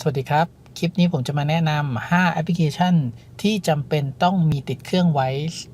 สวัสดีครับ คลิปนี้ผมจะมาแนะนำ 5 แอปพลิเคชัน ที่จำเป็นต้องมีติดเครื่องไว้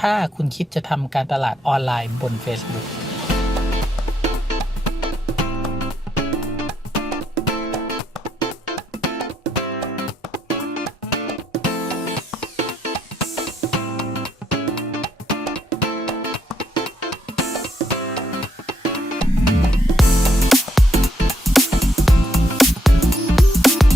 ถ้าคุณคิดจะทำการตลาดออนไลน์บน Facebook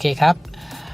เคครับ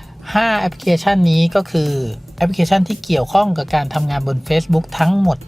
5 แอปพลิเคชันนี้ก็คือแอปพลิเคชันที่เกี่ยวข้องกับการทำงานบน Facebook ทั้งหมด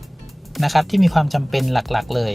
นะครับที่มีความจำเป็นหลักๆ เลย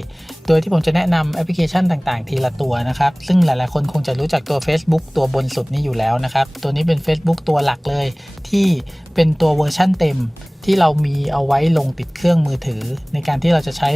โดยที่ผมจะแนะนำแอปพลิเคชันต่างๆ ทีละตัวนะครับ ซึ่งหลายๆ คนคงจะรู้จักตัว Facebook ตัวบนสุดนี้อยู่แล้วนะครับ ตัวนี้เป็น Facebook ตัวหลักเลย ที่เป็นตัวเวอร์ชั่นเต็ม ที่เรามีเอาไว้ลงติดเครื่องมือถือ ในการที่เราจะใช้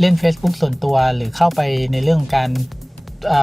เล่น Facebook ส่วนตัว หรือเข้าไปในเรื่องของการ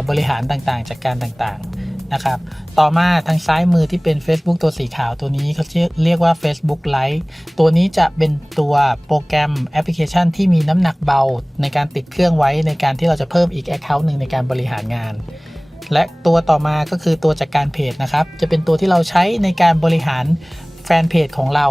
บริหารต่างๆจากการต่างๆ นะครับ ต่อมาทางซ้ายมือที่เป็น Facebook ตัวสีขาวตัวนี้เขาเรียกว่า Facebook Lite ตัวนี้จะเป็นตัวโปรแกรมแอปพลิเคชันที่มีน้ำหนักเบาในการติดเครื่องไว้ในการที่เราจะเพิ่มอีก Account หนึ่งในการบริหารงาน และตัวต่อมาก็คือตัวจัดการเพจนะครับ จะเป็นตัวที่เราใช้ในการบริหารแฟนเพจของเรา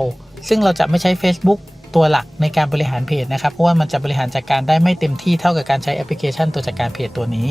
ซึ่งเราจะไม่ใช้ Facebook ตัวหลักในการบริหารเพจนะครับ เพราะว่ามันจะบริหารจัดการได้ไม่เต็มที่เท่ากับการใช้แอปพลิเคชันตัวจัดการเพจตัวนี้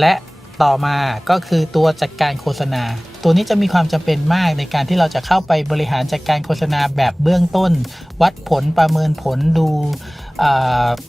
และ ต่อมาก็คือตัวจัดการโฆษณา ตัวนี้จะมีความจำเป็นมากในการที่เราจะเข้าไปบริหารจัดการโฆษณาแบบเบื้องต้น วัดผลประเมินผลดู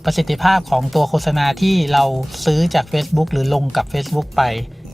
ประสิทธิภาพของตัวโฆษณาที่เราซื้อจาก Facebook หรือลงกับ Facebook ไป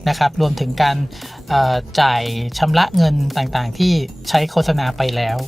นะครับ รวมถึงการจ่ายชำระเงินต่างๆ ที่ใช้โฆษณาไปแล้ว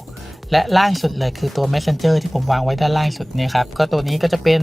และล่างสุดเลยคือตัว Messenger ที่ผมวางไว้ด้านล่างสุดนี่ครับ ก็ตัวนี้ก็จะเป็น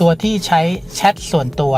ตัวที่ใช้แชทส่วนตัว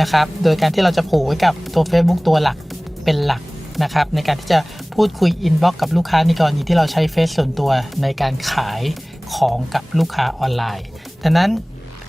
นะครับ โดยการที่เราจะผูกไว้กับตัว Facebook ตัวหลักเป็นหลักนะครับ ในการที่จะพูดคุยอินบ็อกับลูกค้าในกรณีที่เราใช้เฟซส่วนตัวในการขายของกับลูกค้าออนไลน์ดังนั้น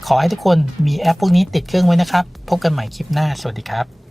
ขอให้ทุกคนมีแอปพวกนี้ติดเครื่องไว้นะครับ พบกันใหม่คลิปหน้า สวัสดีครับ